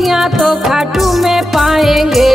खुशियाँ तो खाटू में पाएँगे।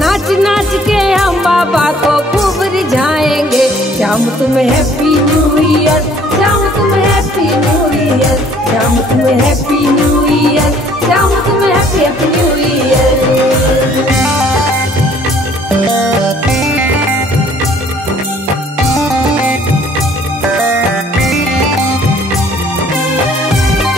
नाच नाच के हम बाबा को खूब रिझाएँगे। श्याम, तुम हैप्पी न्यू ईयर श्याम, तुम हैप्पी न्यू ईयर श्याम, तुम हैप्पी न्यू ईयर श्याम, तुम हैप्पी न्यू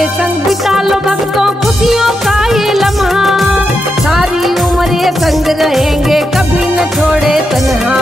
के संग बिता लो भक्तों, खुशियों का ये लम्हा। सारी उम्र ये संग रहेंगे, कभी न छोड़े तन्हा।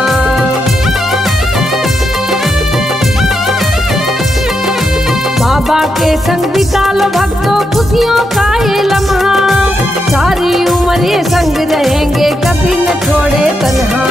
बाबा के संग बिता लो भक्तों, खुशियों का ये लम्हा। सारी उम्र ये संग रहेंगे, कभी न छोड़े तन्हा।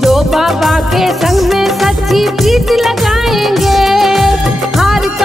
जो बाबा के संग में सच्ची प्रीत लगाएँगे।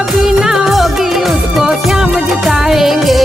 कभी ना होगी उसको श्याम जिताएँगे?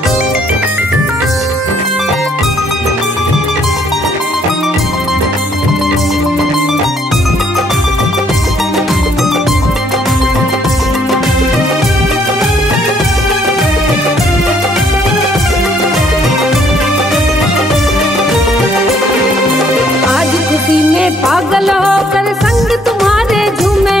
पागल होकर संग तुम्हारे झूमे।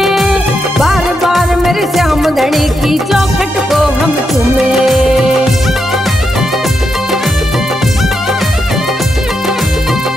बार बार मेरे श्याम धनी की चौखट को हम चूमे।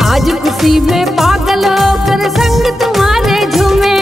आज खुशी में पागल होकर संग तुम्हारे झूमे।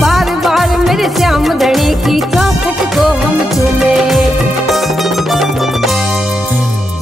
बार बार मेरे श्याम धनी की चौखट को हम झूमे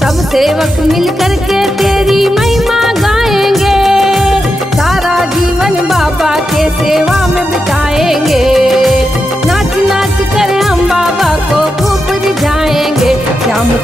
सब सेवक मिल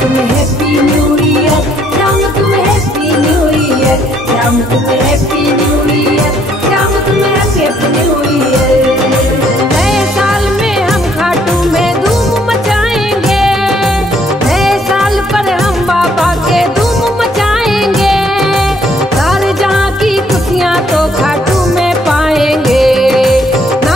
तुम्हें हैप्पी न्यू ईयर राम तुम्हें हैप्पी न्यू ईयर राम तुम्हें हैप्पी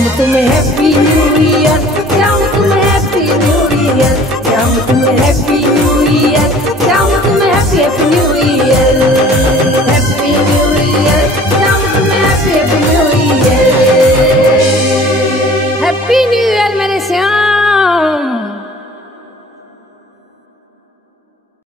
हम तुम्हें हैप्पी न्यू ईयर